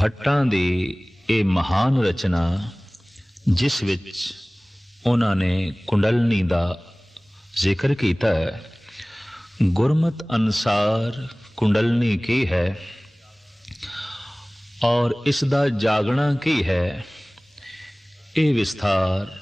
ਭੱਟਾਂ ਦੀ ਇਹ ਮਹਾਨ ਰਚਨਾ, ਜਿਸ ਵਿੱਚ ਉਹਨਾਂ ਨੇ ਕੁੰਡਲਨੀ ਦਾ ਜ਼ਿਕਰ ਕੀਤਾ ਹੈ, ਗੁਰਮਤ ਅਨਸਾਰ ਕੁੰਡਲਨੀ ਕੀ ਹੈ ਔਰ ਇਸ ਦਾ ਜਾਗਣਾ ਕੀ ਹੈ, ਇਹ ਵਿਸਥਾਰ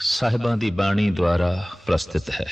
ਸਾਹਿਬਾਂ ਦੀ ਬਾਣੀ ਦੁਆਰਾ ਪ੍ਰਸਤਿਤ ਹੈ।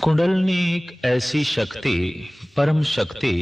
ਕੁੰਡਲਨੀ ਇੱਕ ਐਸੀ ਸ਼ਕਤੀ, ਪਰਮ ਸ਼ਕਤੀ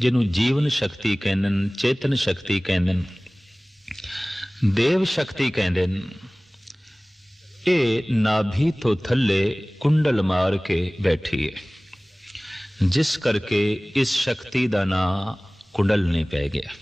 ਜਿਹਨੂੰ ਜੀਵਨ ਸ਼ਕਤੀ ਕਹਿੰਦੇ ਨੇ, ਚੇਤਨ ਸ਼ਕਤੀ ਕਹਿੰਦੇ ਨੇ, ਦੇਵ ਸ਼ਕਤੀ ਕਹਿੰਦੇ ਨੇ, ਇਹ ਨਾਭੀ ਤੋਂ ਥੱਲੇ ਕੁੰਡਲ ਮਾਰ ਕੇ ਬੈਠੀ ਹੈ। ਜਿਸ ਕਰਕੇ ਇਸ ਸ਼ਕਤੀ ਦਾ ਨਾਂ ਕੁੰਡਲ ਨਹੀਂ ਪੈ ਗਿਆ।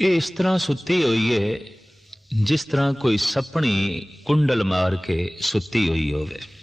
ਇਹ ਇਸ ਤਰ੍ਹਾਂ ਸੁੱਤੀ ਹੋਈ ਹੈ, ਜਿਸ ਤਰ੍ਹਾਂ ਕੋਈ ਸਪਣੀ ਕੁੰਡਲ ਮਾਰ ਕੇ ਸੁੱਤੀ ਹੋਈ ਹੋਵੇ।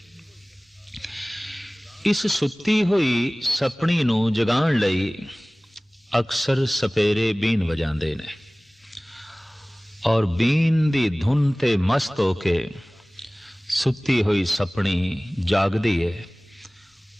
ਇਸ ਸੁੱਤੀ ਹੋਈ ਸਪਣੀ ਨੂੰ ਜਗਾਉਣ ਲਈ ਅਕਸਰ ਸਪੇਰੇ ਬੀਨ ਵਜਾਉਂਦੇ ਨੇ। ਔਰ ਬੀਨ ਦੀ ਧੁਨ ਤੇ ਮਸਤ ਹੋ ਕੇ ਸੁੱਤੀ ਹੋਈ ਸਪਣੀ ਜਾਗਦੀ ਹੈ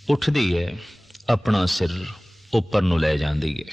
ਉੱਠਦੀ ਹੈ ਆਪਣਾ ਸਿਰ ਉੱਪਰ ਨੂੰ ਲੈ ਜਾਂਦੀ ਏ।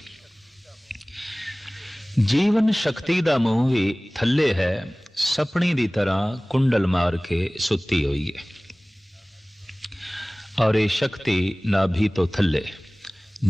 ਜੀਵਨ ਸ਼ਕਤੀ ਦਾ ਮੂੰਹ ਵੀ ਥੱਲੇ ਹੈ, ਸਪਣੀ ਦੀ ਤਰ੍ਹਾਂ ਕੁੰਡਲ ਮਾਰ ਕੇ ਸੁੱਤੀ ਹੋਈ ਏ। ਔਰ ਇਹ ਸ਼ਕਤੀ ਨਾਭੀ ਤੋਂ ਥੱਲੇ।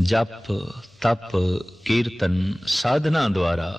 ਜਪ, ਤਪ, ਕੀਰਤਨ ਸਾਧਨਾ ਦੁਆਰਾ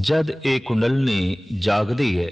ਜਦ ਇਹ ਕੁੰਡਲਨੀ ਜਾਗਦੀ ਹੈ,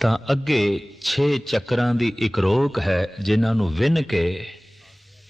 ਤਾਂ ਅੱਗੇ 6 ਚੱਕਰਾਂ ਦੀ ਇੱਕ ਰੋਕ ਹੈ ਜਿਨ੍ਹਾਂ ਨੂੰ ਵਿੰਨ ਕੇ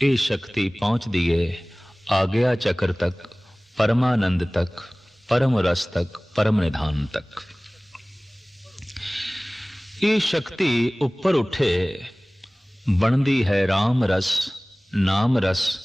ਇਹ ਸ਼ਕਤੀ ਪਹੁੰਚਦੀ ਹੈ, ਆਗਿਆ ਚੱਕਰ ਤੱਕ, ਪਰਮਾਨੰਦ ਤੱਕ, ਪਰਮ ਰਸ ਤੱਕ, ਪਰਮ ਨਿਧਾਨ ਤੱਕ। ਇਹ ਸ਼ਕਤੀ ਉੱਪਰ ਉੱਠੇ ਬਣਦੀ ਹੈ RAM ਰਸ, ਨਾਮ ਰਸ,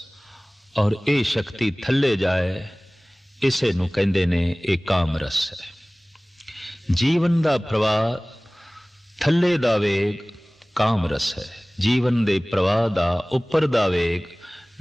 ਔਰ ਇਹ ਸ਼ਕਤੀ ਥੱਲੇ ਜਾਏ, ਇਸੇ ਨੂੰ ਕਹਿੰਦੇ ਨੇ ਇਹ ਕਾਮ ਰਸ ਹੈ। ਜੀਵਨ ਦਾ ਪ੍ਰਵਾਹ ਥੱਲੇ ਦਾ ਵੇਗ, ਕਾਮ ਰਸ ਹੈ। ਜੀਵਨ ਦੇ ਪ੍ਰਵਾਹ ਦਾ ਉੱਪਰ ਦਾ ਵੇਗ,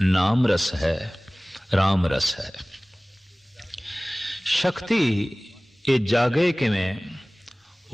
ਨਾਮ ਰਸ ਹੈ RAM ਰਸ ਹੈ। ਸ਼ਕਤੀ, ਇਹ ਜਾਗੇ ਕਿਵੇਂ?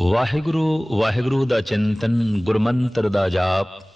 ਵਾਹਿਗੁਰੂ ਵਾਹਿਗੁਰੂ ਦਾ ਚਿੰਤਨ, ਗੁਰਮੰਤਰ ਦਾ ਜਾਪ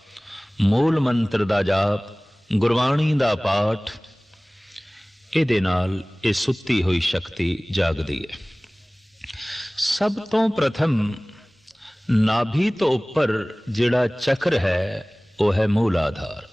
ਮੂਲ ਮੰਤਰ ਦਾ ਜਾਪ, ਗੁਰਬਾਣੀ ਦਾ ਪਾਠ, ਇਹਦੇ ਨਾਲ ਇਹ ਸੁੱਤੀ ਹੋਈ ਸ਼ਕਤੀ ਜਾਗਦੀ ਹੈ। ਸਭ ਤੋਂ ਪ੍ਰਥਮ ਨਾਭੀ ਤੋਂ ਉੱਪਰ ਜਿਹੜਾ ਚੱਕਰ ਹੈ, ਉਹ ਹੈ ਮੂਲ ਆਧਾਰ।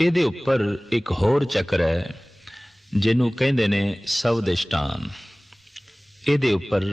ਇਹਦੇ ਉੱਪਰ ਇੱਕ ਹੋਰ ਚੱਕਰ ਹੈ, ਜਿਹਨੂੰ ਕਹਿੰਦੇ ਨੇ ਸਵਦਿਸ਼ਟਾਨ। ਇਹਦੇ ਉੱਪਰ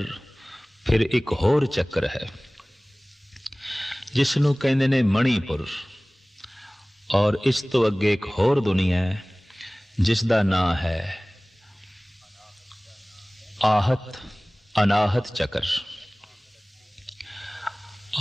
ਫਿਰ ਇੱਕ ਹੋਰ ਚੱਕਰ ਹੈ ਜਿਸ ਨੂੰ ਕਹਿੰਦੇ ਨੇ ਮਣੀਪੁਰ। ਔਰ ਇਸ ਤੋਂ ਅੱਗੇ ਇੱਕ ਹੋਰ ਦੁਨੀਆ ਹੈ, ਜਿਸ ਦਾ ਨਾਮ ਹੈ ਆਹਤ ਅਨਾਹਤ ਚੱਕਰ।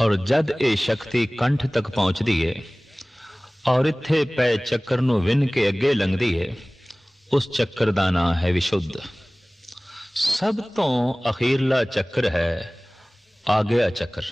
ਔਰ ਜਦ ਇਹ ਸ਼ਕਤੀ ਕੰਠ ਤੱਕ ਪਹੁੰਚਦੀ ਹੈ ਔਰ ਇੱਥੇ ਪੈ ਚੱਕਰ ਨੂੰ ਵਿੰਨ ਕੇ ਅੱਗੇ ਲੰਘਦੀ ਹੈ ਉਸ ਚੱਕਰ ਦਾ ਨਾਂ ਹੈ ਵਿਸ਼ੁੱਧ। ਸਭ ਤੋਂ ਅਖੀਰਲਾ ਚੱਕਰ ਹੈ ਆਗਿਆ ਚੱਕਰ।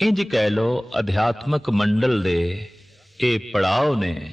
ਇੰਜ ਕਹਿ ਲੋ ਅਧਿਆਤਮਕ ਮੰਡਲ ਦੇ ਇਹ ਪੜਾਅ ਨੇ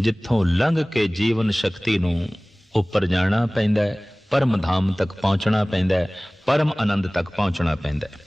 ਜਿੱਥੋਂ ਲੰਘ ਕੇ ਜੀਵਨ ਸ਼ਕਤੀ ਨੂੰ ਉੱਪਰ ਜਾਣਾ ਪੈਂਦਾ ਹੈ, ਪਰਮ ਧਾਮ ਤੱਕ ਪਹੁੰਚਣਾ ਪੈਂਦਾ ਹੈ, ਪਰਮ ਆਨੰਦ ਤੱਕ ਪਹੁੰਚਣਾ ਪੈਂਦਾ ਹੈ।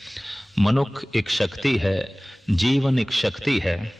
ਮਨੁੱਖ ਇੱਕ ਸ਼ਕਤੀ ਹੈ, ਜੀਵਨ ਇੱਕ ਸ਼ਕਤੀ ਹੈ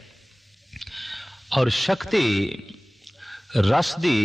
ਔਰ ਸ਼ਕਤੀ ਰਸ ਦੀ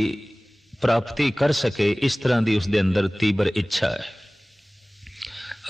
ਪ੍ਰਾਪਤੀ ਕਰ ਸਕੇ, ਇਸ ਤਰ੍ਹਾਂ ਦੀ ਉਸ ਦੇ ਅੰਦਰ ਤੀਬਰ ਇੱਛਾ ਹੈ।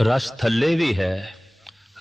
ਰਸ ਥੱਲੇ ਵੀ ਹੈ,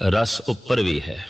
ਰਸ ਉੱਪਰ ਵੀ ਹੈ,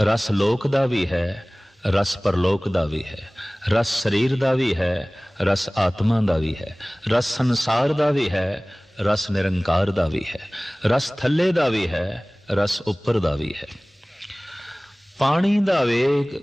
ਰਸ ਲੋਕ ਦਾ ਵੀ ਹੈ ਰਸ ਪਰਲੋਕ ਦਾ ਵੀ ਹੈ, ਰਸ ਸਰੀਰ ਦਾ ਵੀ ਹੈ, ਰਸ ਆਤਮਾ ਦਾ ਵੀ ਹੈ, ਰਸ ਸੰਸਾਰ ਦਾ ਵੀ ਹੈ, ਰਸ ਨਿਰੰਕਾਰ ਦਾ ਵੀ ਹੈ, ਰਸ ਥੱਲੇ ਦਾ ਵੀ ਹੈ, ਰਸ ਉੱਪਰ ਦਾ ਵੀ ਹੈ। ਪਾਣੀ ਦਾ ਵੇਗ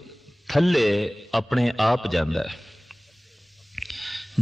ਥੱਲੇ ਆਪਣੇ ਆਪ ਜਾਂਦਾ ਹੈ।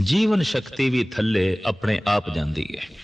ਜੀਵਨ ਸ਼ਕਤੀ ਵੀ ਥੱਲੇ ਆਪਣੇ ਆਪ ਜਾਂਦੀ ਹੈ।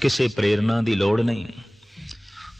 ਕਿਸੇ ਪ੍ਰੇਰਣਾ ਦੀ ਲੋੜ ਨਹੀਂ।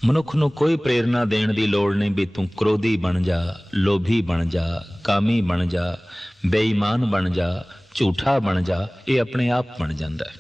ਮਨੁੱਖ ਨੂੰ ਕੋਈ ਪ੍ਰੇਰਣਾ ਦੇਣ ਦੀ ਲੋੜ ਨਹੀਂ ਵੀ ਤੂੰ ਕ੍ਰੋਧੀ ਬਣ ਜਾ, ਲੋਭੀ ਬਣ ਜਾ, ਕਾਮੀ ਬਣ ਜਾ, ਬੇਈਮਾਨ ਬਣ ਜਾ, ਝੂਠਾ ਬਣ ਜਾ, ਇਹ ਆਪਣੇ ਆਪ ਬਣ ਜਾਂਦਾ ਹੈ।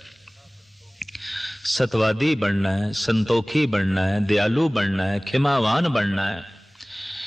ਸਤਵਾਦੀ ਬਣਨਾ ਹੈ, ਸੰਤੋਖੀ ਬਣਨਾ ਹੈ, ਦਿਆਲੂ ਬਣਨਾ ਹੈ, ਖਿਮਾਵਾਨ ਬਣਨਾ ਹੈ,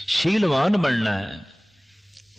ਸ਼ੀਲਵਾਨ ਬਣਨਾ ਹੈ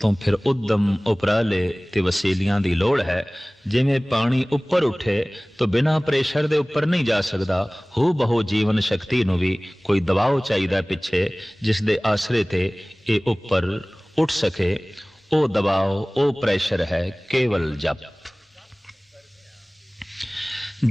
ਤੋਂ ਫਿਰ ਉਦਮ ਉਪਰਾਲੇ ਤੇ ਵਸੀਲਿਆਂ ਦੀ ਲੋੜ ਹੈ। ਜਿਵੇਂ ਪਾਣੀ ਉੱਪਰ ਉੱਠੇ, ਤਾਂ ਬਿਨਾਂ ਪ੍ਰੈਸ਼ਰ ਦੇ ਉੱਪਰ ਨਹੀਂ ਜਾ ਸਕਦਾ। ਹੋ ਬਹੁ ਜੀਵਨ ਸ਼ਕਤੀ ਨੂੰ ਵੀ ਕੋਈ ਦਬਾਅ ਚਾਹੀਦਾ ਪਿੱਛੇ, ਜਿਸ ਦੇ ਆਸਰੇ ਤੇ ਇਹ ਉੱਪਰ ਉੱਠ ਸਕੇ। ਉਹ ਦਬਾਓ ਉਹ ਪ੍ਰੈਸ਼ਰ ਹੈ, ਕੇਵਲ ਜਪ।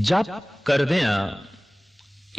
ਜਪ ਕਰਦਿਆਂ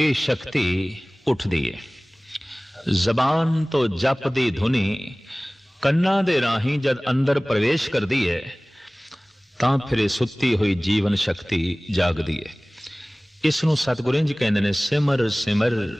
ਇਹ ਸ਼ਕਤੀ ਉੱਠਦੀ ਹੈ ਜ਼ਬਾਨ ਤੋਂ ਜਪ ਦੀ ਧੁਨੀ ਕੰਨਾਂ ਦੇ ਰਾਹੀਂ ਜਦ ਅੰਦਰ ਪ੍ਰਵੇਸ਼ ਕਰਦੀ ਹੈ ਤਾਂ ਫਿਰ ਇਹ ਸੁੱਤੀ ਹੋਈ ਜੀਵਨ ਸ਼ਕਤੀ ਜਾਗਦੀ ਹੈ ਇਸ ਨੂੰ ਸਤਿਗੁਰੂ ਜੀ ਕਹਿੰਦੇ ਨੇ, ਸਿਮਰ ਸਿਮਰ,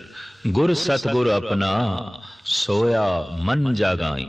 ਗੁਰ ਸਤਿਗੁਰ ਆਪਣਾ ਸੋਇਆ ਮਨ ਜਾਗਾਈ।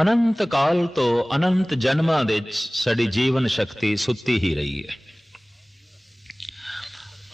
ਅਨੰਤ ਕਾਲ ਤੋਂ ਅਨੰਤ ਜਨਮਾਂ ਦੇ ਵਿੱਚ ਸਾਡੀ ਜੀਵਨ ਸ਼ਕਤੀ ਸੁੱਤੀ ਹੀ ਰਹੀ ਹੈ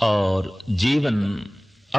ਔਰ ਜੀਵਨ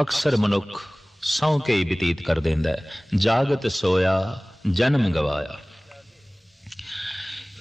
ਅਕਸਰ ਮਨੁੱਖ ਸੌਂ ਕੇ ਹੀ ਬਤੀਤ ਕਰ ਦਿੰਦਾ ਜਾਗਤ ਸੋਇਆ, ਜਨਮ ਗਵਾਇਆ।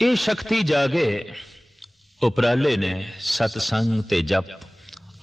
ਇਹ ਸ਼ਕਤੀ ਜਾਗੇ, ਉਪਰਾਲੇ ਨੇ ਸਤਸੰਗ ਤੇ ਜਪ।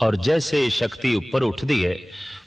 ਔਰ ਜੈਸੇ ਸ਼ਕਤੀ ਉੱਪਰ ਉੱਠਦੀ ਹੈ,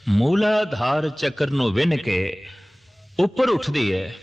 ਮੂਲਾਧਾਰ ਚੱਕਰ ਨੂੰ ਵਿੰਨ ਕੇ ਉੱਪਰ ਉੱਠਦੀ ਹੈ,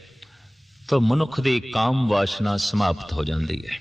ਤਾਂ ਮਨੁੱਖ ਦੀ ਕਾਮ ਵਾਸ਼ਨਾ ਸਮਾਪਤ ਹੋ ਜਾਂਦੀ ਹੈ।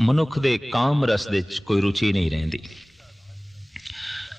ਮਨੁੱਖ ਦੇ ਕਾਮ ਰਸ ਦੇ ਵਿੱਚ ਕੋਈ ਰੁਚੀ ਨਹੀਂ ਰਹਿੰਦੀ।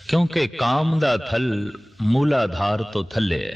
ਕਿਉਂਕਿ ਕਾਮ ਦਾ ਥਲ ਮੂਲਾਧਾਰ ਤੋਂ ਥੱਲੇ ਹੈ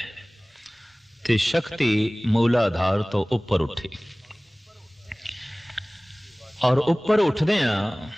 ਤੇ ਸ਼ਕਤੀ ਮੂਲਾਧਾਰ ਤੋਂ ਉੱਪਰ ਉੱਠੀ। ਔਰ ਉੱਪਰ ਉੱਠਦੇ ਉੱਠਦਿਆਂ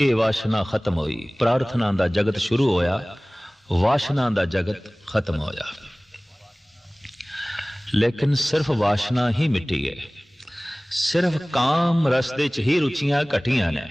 ਇਹ ਵਾਸ਼ਨਾ ਖਤਮ ਹੋਈ। ਪ੍ਰਾਰਥਨਾ ਦਾ ਜਗਤ ਸ਼ੁਰੂ ਹੋਇਆ। ਵਾਸ਼ਨਾ ਦਾ ਜਗਤ ਖਤਮ ਹੋਇਆ। ਲੇਕਿਨ ਸਿਰਫ ਵਾਸ਼ਨਾ ਹੀ ਮਿੱਟੀ ਹੈ। ਸਿਰਫ ਕਾਮ ਰਸ ਦੇ ਚ ਹੀ ਰੁਚੀਆਂ ਘਟੀਆਂ ਨੇ।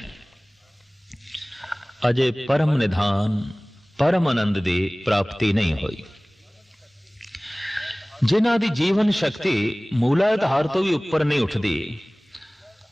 ਅਜੇ ਪਰਮ ਨਿਧਾਨ ਪਰਮ ਆਨੰਦ ਦੀ ਪ੍ਰਾਪਤੀ ਨਹੀਂ ਹੋਈ। ਜਿਨ੍ਹਾਂ ਦੀ ਜੀਵਨ ਸ਼ਕਤੀ ਮੂਲਾਧਾਰ ਤੋਂ ਵੀ ਉੱਪਰ ਨਹੀਂ ਉੱਠਦੀ,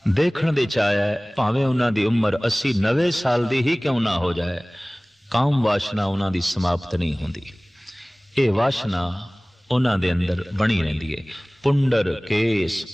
ਦੇਖਣ ਦੇ ਚ ਆਇਆ ਭਾਵੇਂ ਉਹਨਾਂ ਦੀ ਉਮਰ 80 90 ਸਾਲ ਦੀ ਹੀ ਕਿਉਂ ਨਾ ਹੋ ਜਾਏ, ਕਾਮ ਵਾਸ਼ਨਾ ਉਹਨਾਂ ਦੀ ਸਮਾਪਤ ਨਹੀਂ ਹੁੰਦੀ। ਇਹ ਵਾਸ਼ਨਾ ਉਹਨਾਂ ਦੇ ਅੰਦਰ ਬਣੀ ਰਹਿੰਦੀ ਹੈ। ਪੁੰਡਰ ਕੇਸ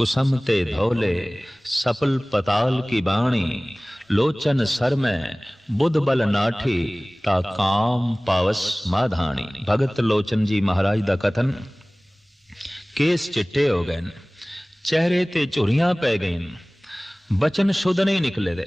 ਕੁਸਮ ਤੇ ਧੌਲੇ ਸਪਲ ਪਤਾਲ ਕੀ ਬਾਣੀ ਲੋਚਨ ਸਰ ਮੈਂ ਬੁੱਧ ਬਲ ਨਾਠੀ ਤਾ ਕਾਮ ਪਾਵਸ ਮਾਧਾਣੀ ਭਗਤ ਲੋਚਨ ਜੀ ਮਹਾਰਾਜ ਦਾ ਕਥਨ ਕੇਸ ਚਿੱਟੇ ਹੋ ਗਏ ਨੇ ਚਿਹਰੇ ਤੇ ਝੁਰੀਆਂ ਪੈ ਗਈਆਂ ਬਚਨ ਸ਼ੁੱਧ ਨਹੀਂ ਨਿਕਲੇ ਦੇ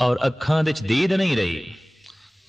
ਔਰ ਅੱਖਾਂ ਦੇ ਵਿੱਚ ਦੀਦ ਨਹੀਂ ਰਹੀ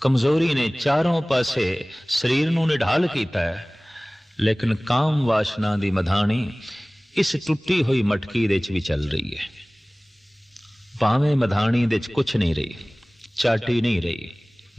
ਕਮਜ਼ੋਰੀ ਨੇ ਚਾਰੋਂ ਪਾਸੇ ਸਰੀਰ ਨੂੰ ਨਿਢਾਲ ਕੀਤਾ ਹੈ ਲੇਕਿਨ ਕਾਮ ਵਾਸ਼ਨਾ ਦੀ ਮਧਾਣੀ ਇਸ ਟੁੱਟੀ ਹੋਈ ਮਟਕੀ ਦੇ ਵਿੱਚ ਵੀ ਚੱਲ ਰਹੀ ਹੈ। ਭਾਵੇਂ ਮਧਾਣੀ ਦੇ ਵਿੱਚ ਕੁਝ ਨਹੀਂ ਰਹੀ, ਚਾਟੀ ਨਹੀਂ ਰਹੀ,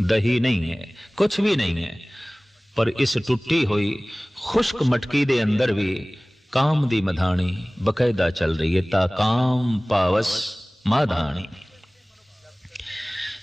ਦਹੀ ਨਹੀਂ ਹੈ ਕੁਝ ਵੀ ਨਹੀਂ ਹੈ, ਪਰ ਇਸ ਟੁੱਟੀ ਹੋਈ ਖੁਸ਼ਕ ਮਟਕੀ ਦੇ ਅੰਦਰ ਵੀ ਕਾਮ ਦੀ ਮਧਾਣੀ ਬਕਾਇਦਾ ਚੱਲ ਰਹੀ ਹੈ, ਤਾਂ ਕਾਮ ਪਾਵਸ ਮਾਧਾਣੀ।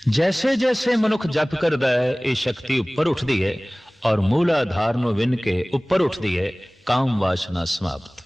ਜੈਸੇ ਜੈਸੇ ਮਨੁੱਖ ਜਪ ਕਰਦਾ ਹੈ, ਇਹ ਸ਼ਕਤੀ ਉੱਪਰ ਉੱਠਦੀ ਹੈ ਔਰ ਮੂਲਾਧਾਰ ਨੂੰ ਵਿੰਨ ਕੇ ਉੱਪਰ ਉੱਠਦੀ ਹੈ, ਕਾਮ ਵਾਸ਼ਨਾ ਸਮਾਪਤ।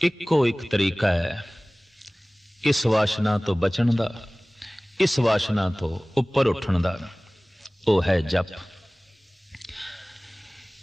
ਇੱਕੋ ਇੱਕ ਤਰੀਕਾ ਹੈ। ਇਸ ਵਾਸ਼ਨਾ ਤੋਂ ਬਚਣ ਦਾ, ਇਸ ਵਾਸ਼ਨਾ ਤੋਂ ਉੱਪਰ ਉੱਠਣ ਦਾ। ਉਹ ਹੈ ਜਪ।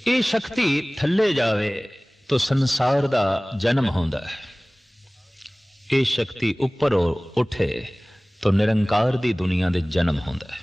ਇਹ ਸ਼ਕਤੀ ਥੱਲੇ ਜਾਵੇ ਤਾਂ ਸੰਸਾਰ ਦਾ ਜਨਮ ਹੁੰਦਾ ਹੈ। ਇਹ ਸ਼ਕਤੀ ਉੱਪਰ ਉੱਠੇ ਤਾਂ ਨਿਰੰਕਾਰ ਦੀ ਦੁਨੀਆ ਦੇ ਜਨਮ ਹੁੰਦਾ ਹੈ।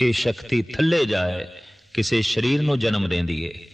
ਇਹ ਸ਼ਕਤੀ ਥੱਲੇ ਜਾਏ, ਕਿਸੇ ਸਰੀਰ ਨੂੰ ਜਨਮ ਦਿੰਦੀ ਏ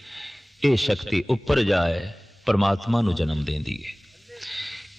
ਇਹ ਸ਼ਕਤੀ ਉੱਪਰ ਜਾਏ ਪਰਮਾਤਮਾ ਨੂੰ ਜਨਮ ਦਿੰਦੀ ਹੈ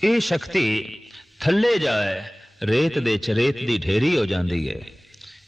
ਇਹ ਸ਼ਕਤੀ ਥੱਲੇ ਜਾਏ, ਰੇਤ ਦੇ ਚ ਰੇਤ ਦੀ ਢੇਰੀ ਹੋ ਜਾਂਦੀ ਏ।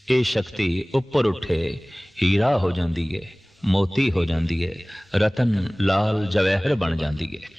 ਇਹ ਸ਼ਕਤੀ ਉੱਪਰ ਉੱਠੇ, ਹੀਰਾ ਹੋ ਜਾਂਦੀ ਹੈ ਮੋਤੀ ਹੋ ਜਾਂਦੀ ਹੈ ਰਤਨ ਲਾਲ ਜਵਾਹਰ ਬਣ ਜਾਂਦੀ ਹੈ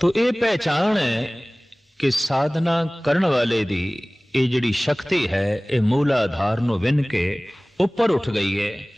ਤੋ ਇਹ ਪਹਿਚਾਨ ਹੈ ਕਿ ਸਾਧਨਾ ਕਰਨ ਵਾਲੇ ਦੀ ਇਹ ਜਿਹੜੀ ਸ਼ਕਤੀ ਹੈ, ਇਹ ਮੂਲ ਆਧਾਰ ਨੂੰ ਵਿੰਨ ਕੇ ਉੱਪਰ ਉੱਠ ਗਈ ਹੈ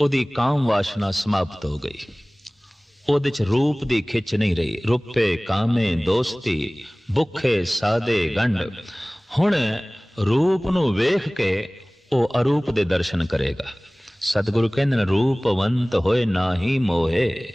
ਉਹਦੀ ਕਾਮ ਵਾਸ਼ਨਾ ਸਮਾਪਤ ਹੋ ਗਈ। ਉਹਦੇ ਚ ਰੂਪ ਦੀ ਖਿੱਚ ਨਹੀਂ ਰਹੀ ਰੂਪੇ ਕਾਮੇ ਦੋਸਤੀ ਭੁੱਖੇ ਸਾਦੇ ਗੰਢ ਹੁਣ ਰੂਪ ਨੂੰ ਵੇਖ ਕੇ ਉਹ ਅਰੂਪ ਦੇ ਦਰਸ਼ਨ ਕਰੇਗਾ ਸਤਿਗੁਰੂ ਕਹਿੰਦੇ ਨੇ ਰੂਪਵੰਤ ਹੋਏ ਨਾਹੀ ਮੋਹੇ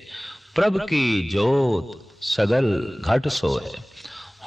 ਪ੍ਰਭ ਕੀ ਜੋਤ ਸਗਲ ਘਟ ਸੋਏ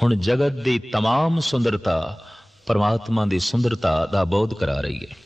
ਹੁਣ ਜਗਤ ਦੀ तमाम ਸੁੰਦਰਤਾ ਪਰਮਾਤਮਾ ਦੀ ਸੁੰਦਰਤਾ ਦਾ ਬੋਧ ਕਰਾ ਰਹੀ ਹੈ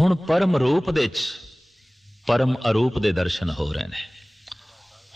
ਹੁਣ ਪਰਮ ਰੂਪ ਦੇ ਚ ਪਰਮ ਅਰੂਪ ਦੇ ਦਰਸ਼ਨ ਹੋ ਰਹੇ ਨੇ।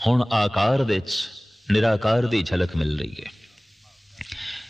ਹੁਣ ਆਕਾਰ ਦੇ ਚ ਨਿਰਾਕਾਰ ਦੀ ਝਲਕ ਮਿਲ ਰਹੀ ਹੈ।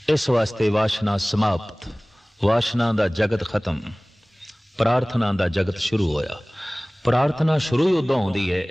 ਇਸ ਵਾਸਤੇ ਵਾਸ਼ਨਾ ਸਮਾਪਤ। ਵਾਸ਼ਨਾ ਦਾ ਜਗਤ ਖਤਮ। ਪ੍ਰਾਰਥਨਾ ਦਾ ਜਗਤ ਸ਼ੁਰੂ ਹੋਇਆ। ਪ੍ਰਾਰਥਨਾ ਸ਼ੁਰੂ ਹੀ ਉਦੋਂ ਹੁੰਦੀ ਹੈ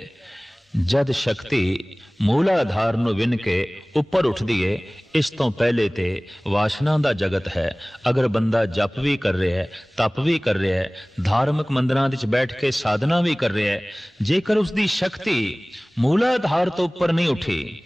ਜਦ ਸ਼ਕਤੀ ਮੂਲ ਆਧਾਰ ਨੂੰ ਵਿੰਨ ਕੇ ਉੱਪਰ ਉੱਠਦੀ ਏ, ਇਸ ਤੋਂ ਪਹਿਲੇ ਤੇ ਵਾਸ਼ਨਾ ਦਾ ਜਗਤ ਹੈ। ਅਗਰ ਬੰਦਾ ਜਪ ਵੀ ਕਰ ਰਿਹਾ ਹੈ, ਤਪ ਵੀ ਕਰ ਰਿਹਾ ਹੈ, ਧਾਰਮਿਕ ਮੰਦਰਾਂ ਵਿੱਚ ਬੈਠ ਕੇ ਸਾਧਨਾ ਵੀ ਕਰ ਰਿਹਾ ਹੈ, ਜੇਕਰ ਉਸ ਦੀ ਸ਼ਕਤੀ ਮੂਲ ਆਧਾਰ ਤੋਂ ਉੱਪਰ ਨਹੀਂ ਉੱਠੀ,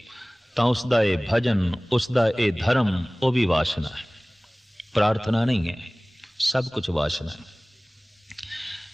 ਤਾਂ ਉਸ ਦਾ ਇਹ ਭਜਨ ਉਸ ਦਾ ਇਹ ਧਰਮ, ਉਹ ਵੀ ਵਾਸ਼ਨਾ ਹੈ। ਪ੍ਰਾਰਥਨਾ ਨਹੀਂ ਹੈ, ਸਭ ਕੁਝ ਵਾਸ਼ਨਾ ਹੈ।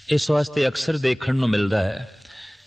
ਇਸ ਵਾਸਤੇ ਅਕਸਰ ਦੇਖਣ ਨੂੰ ਮਿਲਦਾ ਹੈ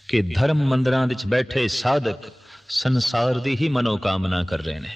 ਕਿ ਧਰਮ ਮੰਦਰਾਂ ਵਿੱਚ ਬੈਠੇ ਸਾਧਕ ਸੰਸਾਰ ਦੀ ਹੀ ਮਨੋਕਾਮਨਾ ਕਰ ਰਹੇ ਨੇ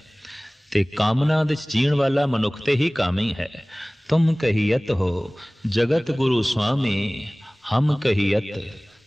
ਤੇ ਕਾਮਨਾ ਵਿੱਚ ਜੀਣ ਵਾਲਾ ਮਨੁੱਖ ਤੇ ਹੀ ਕਾਮੀ ਹੈ। ਤੁਮ ਕਹੀਅਤ ਹੋ, ਜਗਤ ਗੁਰੂ ਸੁਆਮੀ, ਹਮ ਕਹੀਅਤ,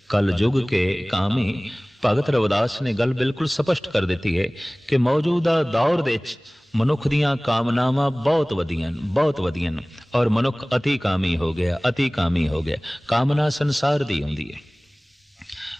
ਕਲ ਯੁਗ ਕੇ ਕਾਮੀ। ਭਗਤ ਰਵਿਦਾਸ ਨੇ ਗੱਲ ਬਿਲਕੁਲ ਸਪਸ਼ਟ ਕਰ ਦਿੱਤੀ ਹੈ ਕਿ ਮੌਜੂਦਾ ਦੌਰ ਦੇ ਵਿੱਚ ਮਨੁੱਖ ਦੀਆਂ ਕਾਮਨਾਵਾਂ ਬਹੁਤ ਵਧੀਆਂ ਬਹੁਤ ਵਧੀਆਂ ਔਰ ਮਨੁੱਖ ਅਤੀ ਕਾਮੀ ਹੋ ਗਿਆ, ਅਤੀ ਕਾਮੀ ਹੋ ਗਿਆ। ਕਾਮਨਾ ਸੰਸਾਰ ਦੀ ਹੁੰਦੀ ਹੈ।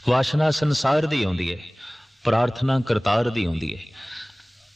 ਵਾਸ਼ਨਾ ਸੰਸਾਰ ਦੀ ਆਉਂਦੀ ਹੈ ਪ੍ਰਾਰਥਨਾ ਕਰਤਾਰ ਦੀ ਆਉਂਦੀ ਹੈ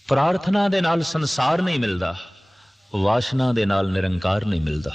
ਪ੍ਰਾਰਥਨਾ ਦੇ ਨਾਲ ਸੰਸਾਰ ਨਹੀਂ ਮਿਲਦਾ, ਵਾਸ਼ਨਾ ਦੇ ਨਾਲ ਨਿਰੰਕਾਰ ਨਹੀਂ ਮਿਲਦਾ।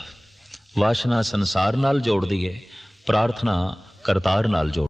ਵਾਸ਼ਨਾ ਸੰਸਾਰ ਨਾਲ ਜੋੜਦੀ ਹੈ ਪ੍ਰਾਰਥਨਾ ਕਰਤਾਰ ਨਾਲ ਜੋੜ